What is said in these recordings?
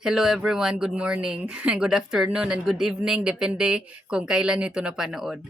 Hello everyone, good morning, good afternoon, and good evening, depende kung kailan nyo ito napanood.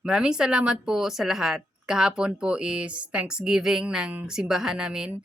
Maraming salamat po sa lahat. Kahapon po is Thanksgiving ng simbahan namin.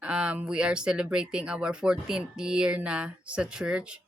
Um, we are celebrating our 14th year na sa church.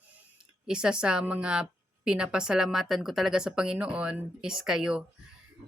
Isa sa mga pinapasalamatan ko talaga sa Panginoon is kayo.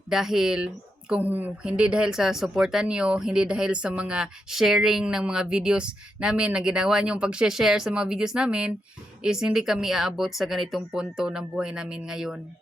Dahil kung hindi dahil sa suportan nyo, hindi dahil sa mga sharing ng mga videos namin na ginawa nyo pag-share sa mga videos namin, is hindi kami aabot sa ganitong punto ng buhay namin ngayon.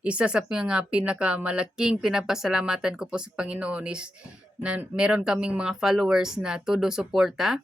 Isa sa mga pinakamalaking pinapasalamatan ko po sa Panginoon is na meron kaming mga followers na todo suporta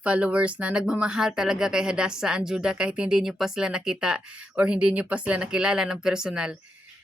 followers na nagmamahal talaga kay Hadassah and Judah kahit hindi nyo pa sila nakita or hindi nyo pa sila nakilala ng personal.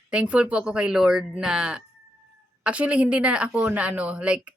Thankful po ako kay Lord na actually hindi na ako na ano like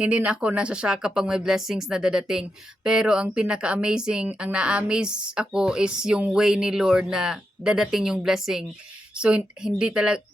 hindi na ako nasa shock kapag may blessings na dadating. Pero ang pinaka-amazing, ang na-amaze ako is yung way ni Lord na dadating yung blessing. So hin- hindi talaga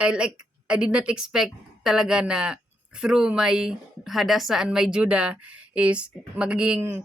I like I did not expect talaga na through my Hadassah and my Judah is magiging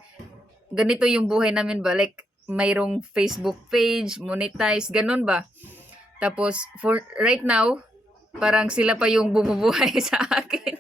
ganito yung buhay namin ba like mayroong Facebook page, monetize, ganun ba? Tapos for right now, parang sila pa yung bumubuhay sa akin.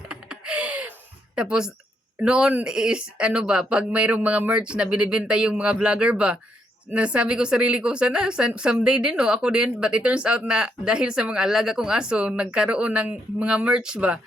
Tapos noon is ano ba, pag mayroong mga merch na binibenta yung mga vlogger ba, nasabi ko sarili ko sana san- someday din no ako din. But it turns out na dahil sa mga alaga kong aso nagkaroon ng mga merch ba.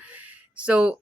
So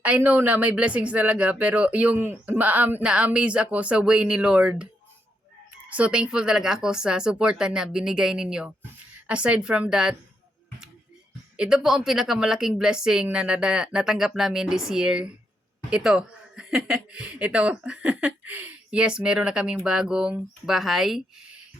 I know na may blessings talaga pero yung ma- na-amaze ako sa way ni Lord. So thankful talaga ako sa suporta na binigay ninyo. Aside from that ito po ang pinakamalaking blessing na natanggap namin this year ito ito yes meron na kaming bagong bahay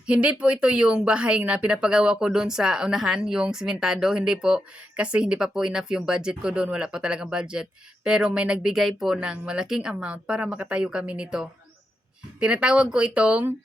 hindi po ito yung bahay na pinapagawa ko doon sa unahan, yung simentado. Hindi po. Kasi hindi pa po enough yung budget ko doon. Wala pa talagang budget. Pero may nagbigay po ng malaking amount para makatayo kami nito. Tinatawag ko itong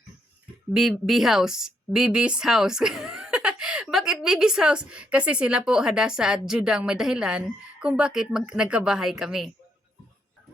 B, B house. BB's house. bakit BB's house? Kasi sila po Hadasa at Judang may dahilan kung bakit mag, nagkabahay kami.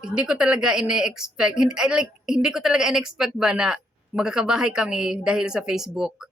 Hindi ko talaga ine-expect, hindi, I like, hindi ko talaga ine-expect ba na magkakabahay kami dahil sa Facebook.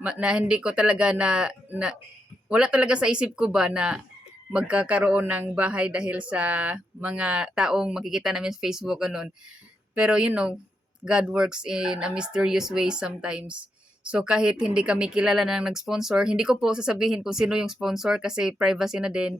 Ma- na hindi ko talaga na, na wala talaga sa isip ko ba na magkakaroon ng bahay dahil sa mga taong makikita namin sa Facebook ganun. Pero you know, God works in a mysterious way sometimes. So kahit hindi kami kilala ng nag-sponsor, hindi ko po sasabihin kung sino yung sponsor kasi privacy na din.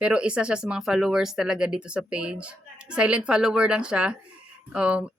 Pero isa siya sa mga followers talaga dito sa page. Silent follower lang siya. Um,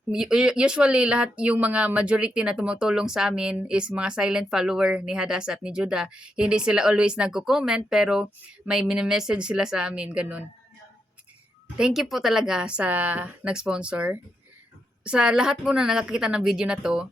usually lahat yung mga majority na tumutulong sa amin is mga silent follower ni Hadas at ni Judah. Hindi sila always nagko-comment pero may mini-message sila sa amin ganun. Thank you po talaga sa nag-sponsor. Sa lahat po na nakakita ng video na to,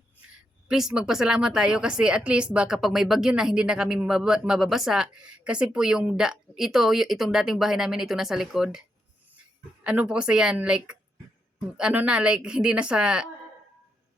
please magpasalamat tayo kasi at least ba kapag may bagyo na hindi na kami mababa- mababasa kasi po yung da- ito itong dating bahay namin ito nasa likod. Ano po kasi yan like ano na like hindi na sa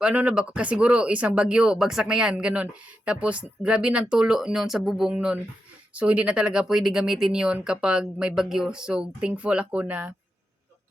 ano na ba kasi siguro isang bagyo bagsak na yan ganun. Tapos grabe ng tulo noon sa bubong noon. So hindi na talaga pwede gamitin yon kapag may bagyo. So thankful ako na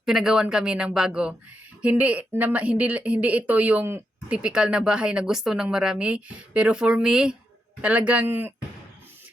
pinagawan kami ng bago. Hindi na hindi hindi ito yung typical na bahay na gusto ng marami. Pero for me, talagang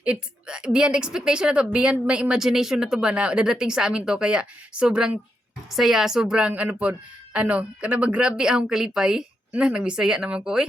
it's beyond expectation na to, beyond my imagination na to ba na dadating sa amin to. Kaya sobrang saya, sobrang ano po, ano, kana ba grabe akong kalipay. Na, nagbisaya naman ko eh.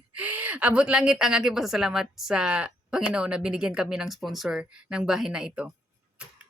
Abot langit ang aking pasasalamat sa Panginoon na binigyan kami ng sponsor ng bahay na ito.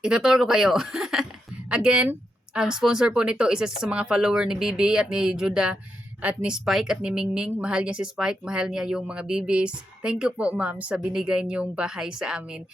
Ituturo ko kayo. Again, ang sponsor po nito isa sa mga follower ni Bibi at ni Judah at ni Spike at ni Mingming. Mahal niya si Spike, mahal niya yung mga bibis. Thank you po ma'am sa binigay niyong bahay sa amin.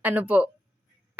Ano po,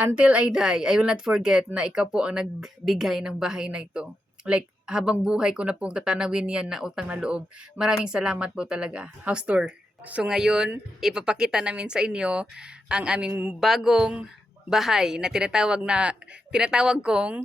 until I die, I will not forget na ikaw po ang nagbigay ng bahay na ito. Like, habang buhay ko na pong tatanawin yan na utang na loob. Maraming salamat po talaga. House tour. So ngayon, ipapakita namin sa inyo ang aming bagong bahay na tinatawag na tinatawag kong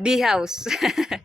B house.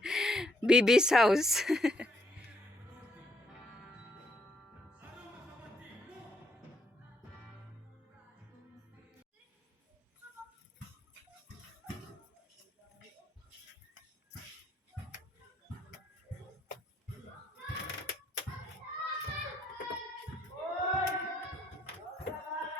BB's house.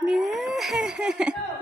Yeah.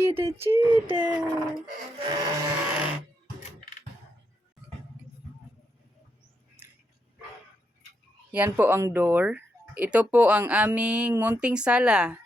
Juda, Juda. Yan po ang door. Ito po ang aming munting sala.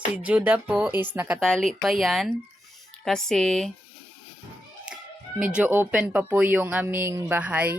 Si Judah po is nakatali pa yan kasi medyo open pa po yung aming bahay.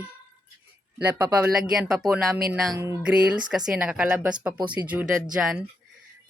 La- Papalagyan pa po namin ng grills kasi nakakalabas pa po si Judah dyan.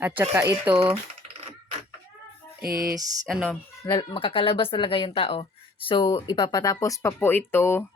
At saka ito is ano, makakalabas talaga yung tao. So ipapatapos pa po ito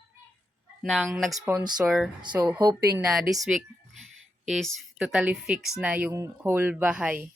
ng nag-sponsor. So hoping na this week is totally fixed na yung whole bahay.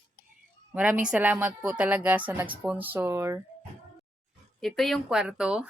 Maraming salamat po talaga sa nag-sponsor. Ito yung kwarto.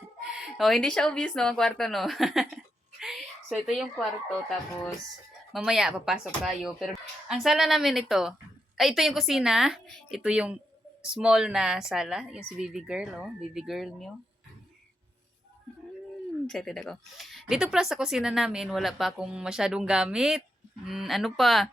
oh, hindi siya obvious no, ang kwarto no. so ito yung kwarto tapos mamaya papasok tayo pero ang sala namin ito. Ay ito yung kusina, ito yung small na sala, yung si baby girl oh, baby girl niyo. Hmm, excited ako. Dito pala sa kusina namin, wala pa akong masyadong gamit. Hmm, ano pa,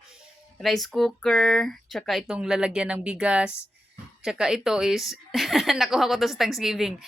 rice cooker, tsaka itong lalagyan ng bigas. Tsaka ito is, nakuha ko to sa Thanksgiving.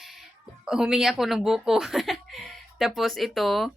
Humingi ako ng buko. Tapos ito,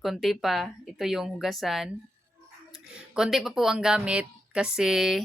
konti pa. Ito yung hugasan. Konti pa po ang gamit kasi,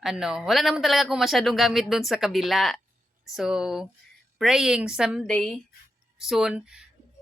ano, wala naman talaga akong masyadong gamit doon sa kabila. So, praying someday, soon,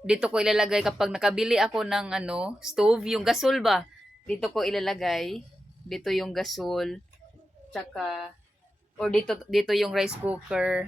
dito ko ilalagay kapag nakabili ako ng ano, stove, yung gasol ba? Dito ko ilalagay. Dito yung gasol. Tsaka, or dito, dito yung rice cooker.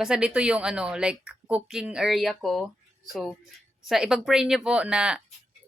Basta dito yung ano, like, cooking area ko. So, sa ipag-pray niyo po na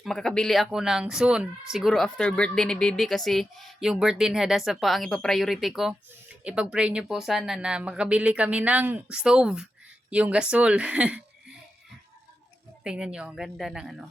makakabili ako ng soon. Siguro after birthday ni baby kasi yung birthday ni Hadasa pa ang ipa-priority ko. Ipag-pray niyo po sana na makakabili kami ng stove, yung gasol. Tingnan niyo, ang ganda ng ano.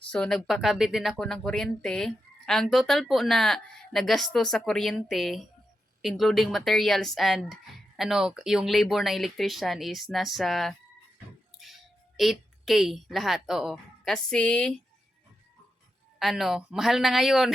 So, nagpakabit din ako ng kuryente. Ang total po na nagasto sa kuryente, including materials and ano, yung labor ng electrician is nasa 8K lahat, oo. Kasi, ano, mahal na ngayon.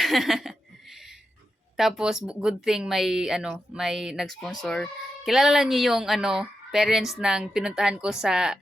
Tapos, good thing may, ano, may nag-sponsor. Kilala niyo yung, ano, parents ng pinuntahan ko sa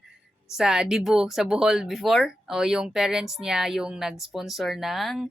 sa Dibu, sa Bohol before. O yung parents niya yung nag-sponsor ng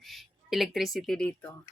electricity dito.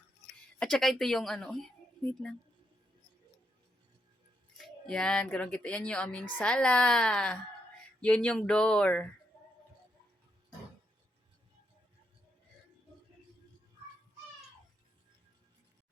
At saka ito yung ano, wait lang. Yan, karon kita. Yan yung aming sala. Yun yung door.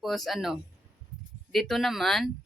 Tapos ano, dito naman,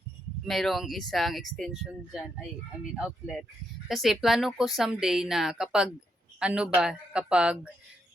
mayroong isang extension dyan, ay, I mean outlet. Kasi plano ko someday na kapag, ano ba, kapag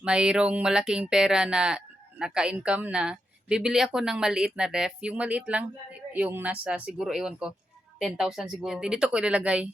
mayroong malaking pera na naka-income na, bibili ako ng maliit na ref. Yung maliit lang, yung nasa siguro, ewan ko, 10,000 siguro. Dito ko ilalagay.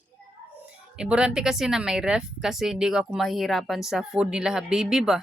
Importante kasi na may ref kasi hindi ko ako mahihirapan sa food nila baby ba.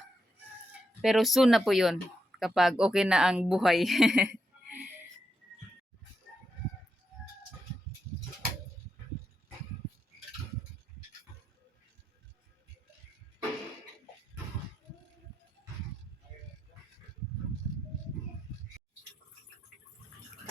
Pero soon na po yun kapag okay na ang buhay.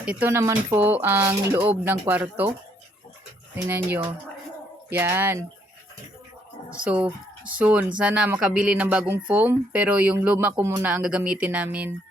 Ito naman po ang loob ng kwarto. Tingnan nyo. Yan. So, soon. Sana makabili ng bagong foam. Pero yung luma ko muna ang gagamitin namin.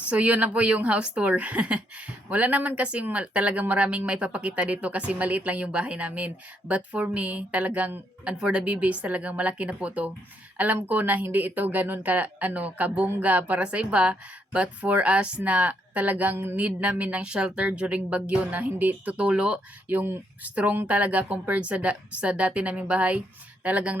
So, yun na po yung house tour. Wala naman kasing mal- talagang maraming may papakita dito kasi maliit lang yung bahay namin. But for me, talagang, and for the babies, talagang malaki na po to. Alam ko na hindi ito ganun ka, ano, kabungga para sa iba. But for us na talagang need namin ng shelter during bagyo na hindi tutulo, yung strong talaga compared sa, da- sa dati naming bahay, talagang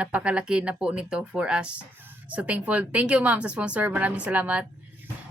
napakalaki na po nito for us. So thankful. Thank you ma'am sa sponsor. Maraming salamat.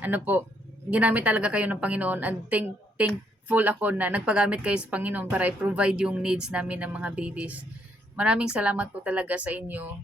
Ano po, ginamit talaga kayo ng Panginoon and thank, thankful ako na nagpagamit kayo sa Panginoon para i-provide yung needs namin ng mga babies. Maraming salamat po talaga sa inyo.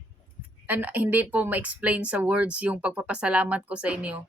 And hindi po ma-explain sa words yung pagpapasalamat ko sa inyo.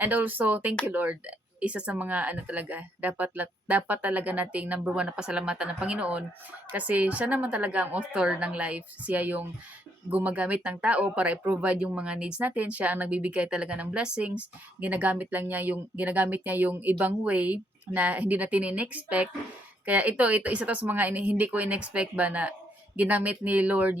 And also, thank you Lord. Isa sa mga ano talaga, dapat dapat talaga nating number one na pasalamatan ng Panginoon kasi siya naman talaga ang author ng life. Siya yung gumagamit ng tao para i-provide yung mga needs natin. Siya ang nagbibigay talaga ng blessings. Ginagamit lang niya yung ginagamit niya yung ibang way na hindi natin in-expect. Kaya ito ito isa to sa mga hindi ko in-expect ba na ginamit ni Lord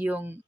yung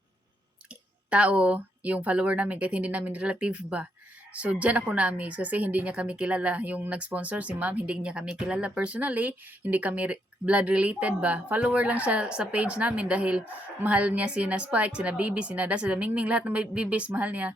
tao, yung follower namin kahit hindi namin relative ba. So, dyan ako na-amaze kasi hindi niya kami kilala. Yung nag-sponsor si ma'am, hindi niya kami kilala personally. Hindi kami re- blood related ba. Follower lang siya sa page namin dahil mahal niya si na Spike, si na Bibi, si na Das, si na lahat ng may bibis mahal niya.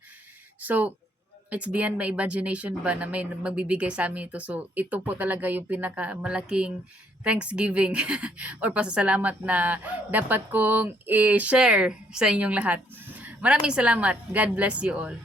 So, it's beyond my imagination ba na may magbibigay sa amin ito. So, ito po talaga yung pinakamalaking Thanksgiving or pasasalamat na dapat kong i-share sa inyong lahat. Maraming salamat. God bless you all.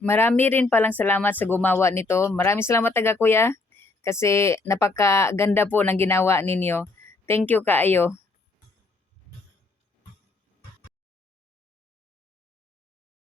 Marami rin palang salamat sa gumawa nito. Maraming salamat taga kuya kasi napakaganda po ng ginawa ninyo. Thank you kaayo.